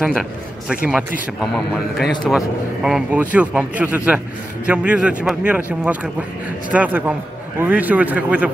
Александр, с таким отличным, по-моему, наконец-то у вас, по-моему, получилось, по-моему, чувствуется, чем ближе чем от мира, тем у вас как бы старты, по-моему, увеличивается какой-то,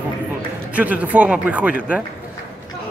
чувствуется форма приходит, да?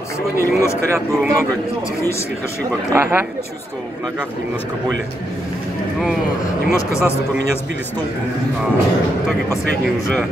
Сегодня немножко ряд было много технических ошибок. Ага. Чувствовал в ногах немножко боли. Ну, немножко заступа меня сбили с толку. А в итоге последний уже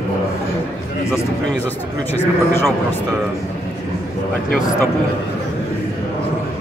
заступлю, не заступлю, честно, побежал просто отнес стопу.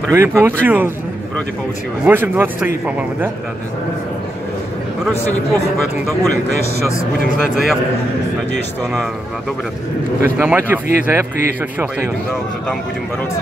Ну и получилось. прыгнул. Вроде получилось. 8.23, по-моему, да? Да, да. Вроде все неплохо, поэтому доволен. Конечно, сейчас будем ждать заявку. Надеюсь, что она одобрят. То есть на мотив Да. есть заявка, есть, И все мы поедем, остается. Да, уже там будем бороться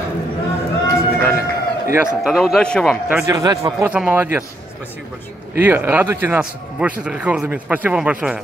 за медали. Ясно. Тогда удачи вам. Так держать, вопросом молодец. Спасибо большое. И радуйте нас больше рекордами. Спасибо вам большое.